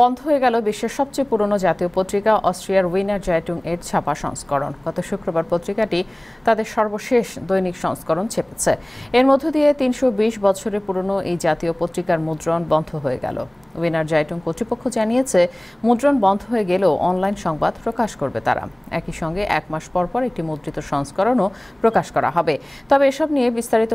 বন্ধ হয়ে গেল বিশ্বের সবচেয়ে পুরনো জাতীয় পত্রিকা, অস্ট্রিয়ার উইনার জায়টুং এর ছাপা সংস্করণ। গত শুক্রবার পত্রিকাটি তাদের সর্বশেষ দৈনিক সংস্করণ ছেপেছে। এর মধ্য দিয়ে তিনশো বিশ বছরের পুরনো এই জাতীয় পত্রিকার মুদ্রণ বন্ধ হয়ে গেল। উইনার জাইটুং কর্তৃপক্ষ জানিয়েছে, মুদ্রণ বন্ধ হয়ে গেলেও অনলাইন সংবাদ প্রকাশ করবে তারা। একই সঙ্গে এক মাস পর পর একটি মুদ্রিত সংস্করণও প্রকাশ করা হবে। তবে এসব নিয়ে বিস্তারিত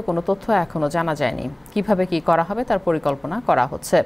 কোনো তথ্য এখনও জানা যায়নি। কীভাবে কি করা হবে তার পরিকল্পনা করা হচ্ছে।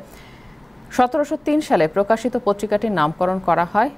সতেরোশো তিন সালে প্রকাশিত পত্রিকাটির নামকরণ করা হয়।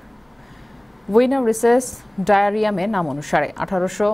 উইনার রিসেস ডায়ারিয়ামের নাম অনুসারে আঠারোশো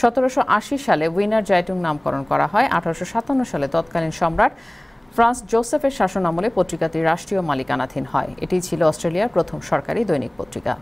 সতেরোশো সালে উইনার জায়টুং নামকরণ করা হয়। আঠারোশো সাতান্ন সালে তৎকালীন সম্রাট ফ্রান্স জোসেফের শাসন আমলে পত্রিকাটি রাষ্ট্রীয় মালিকানাধীন হয়। এটি ছিল অস্ট্রেলিয়ার প্রথম সরকারি দৈনিক পত্রিকা।